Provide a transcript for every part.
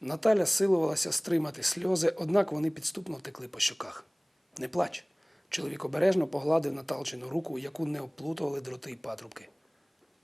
Наталя силувалася стримати сльози, однак вони підступно втекли по щоках. Не плач. Чоловік обережно погладив Наталчину руку, яку не оплутували дроти й патрубки.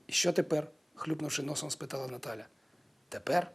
І що тепер? хлюпнувши носом, спитала Наталя. Тепер?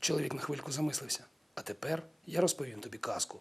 Чоловік на хвильку замислився. А тепер я розповім тобі казку.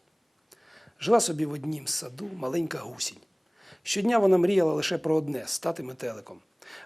Жила собі в однім саду маленька гусінь. Щодня вона мріяла лише про одне стати метеликом.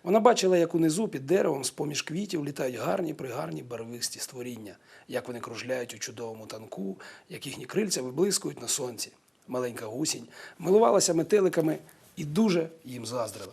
Вона бачила, як унизу під деревом з поміж квітів літають гарні пригарні барвисті створіння, як вони кружляють у чудовому танку, як їхні крильця виблискують на сонці. Маленька гусінь милувалася метеликами і дуже їм заздрила.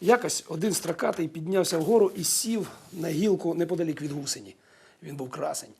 Якось один строкатий піднявся вгору і сів на гілку неподалік від гусені. Він був красень.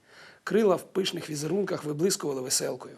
Крила в пишних візерунках виблискували веселкою.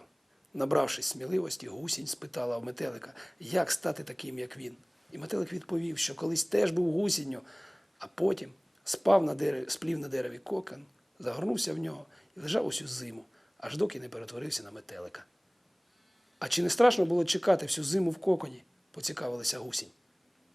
Набравшись сміливості, гусінь спитала в метелика, як стати таким, як він. І метелик відповів, що колись теж був гусінню, а потім спав на дереві, сплів на дереві кокон, загорнувся в нього і лежав усю зиму, аж доки не перетворився на метелика. А чи не страшно було чекати всю зиму в коконі? поцікавилася гусінь.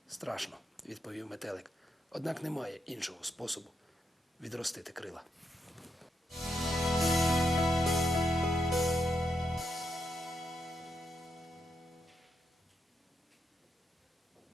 Страшно, відповів метелик. Однак немає іншого способу відростити крила.